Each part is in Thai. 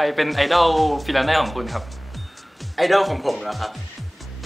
ใครเป็นไอดอล free runner ของคุณครับ ไอดอลของผมแล้วครับ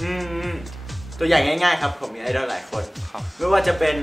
อืม ตัวอย่างง่ายๆ ครับ ผมมีไอดอลหลายคน ครับ ไม่ว่าจะเป็น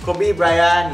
โคบีไบรอันต์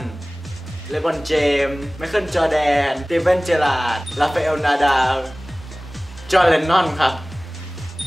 เลบรอนเจมส์ไมเคิลจอร์แดนสตีเวนเจอร์ราร์ดราฟาเอลนาดาลจอห์น เลนนอนครับ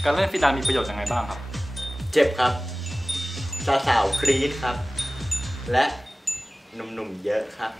การเล่น free run มีประโยชน์ยังไงบ้างครับ เจ็บครับ สาวสาวๆกรี๊ดครับ และหนุ่มๆเยอะครับ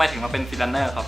ไมถึงมาเป็น free runner ครับ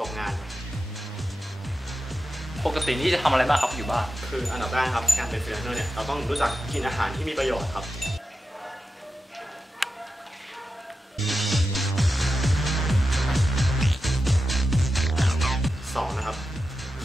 ตกงาน ปกตินี่จะทำอะไรบ้างครับอยู่บ้าน คืออันดับแรกครับการเป็น free runner เนี่ยเราต้องรู้จักกินอาหารที่มีประโยชน์ครับสองนะครับ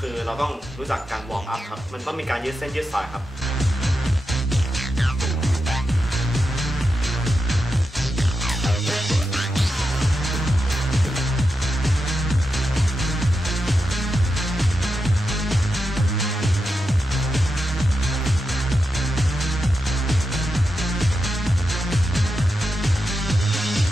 คือเราต้องรู้จักการวอร์มอัพครับ มันต้องมีการยืดเส้นยืดสายครับ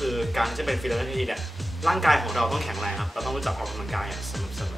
คือการที่จะเป็นฟรีแลนเซอร์ที่ดีเนี่ยร่างกายของเราต้องแข็งแรงครับเราต้องรู้จักออกกำลังกายสม่ำเสมอ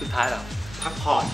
สุดท้ายแล้วพักผ่อน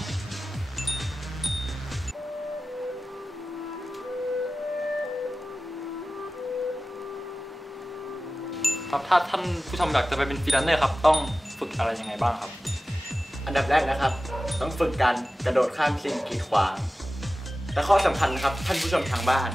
ครับถ้าท่านผู้ชมอยากจะไปเป็น free runner ครับ ต้องฝึกอะไรยังไงบ้างครับ อันดับแรกนะครับ ต้องฝึกการกระโดดข้ามสิ่งกีดขวาง แต่ข้อสำคัญนะครับท่านผู้ชมทางบ้าน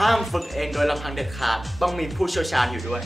ห้ามฝึกเองโดยลำพังเด็ดขาด ต้องมีผู้เชี่ยวชาญอยู่ด้วย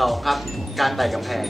สองครับการไต่กำแพง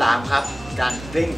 สามครับการกลิ้ง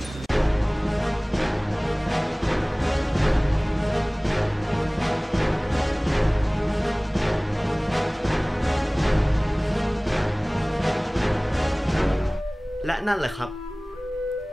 นั่นแหละครับ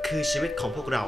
คือชีวิตของพวกเรา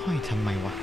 ห้อยทำไมวะ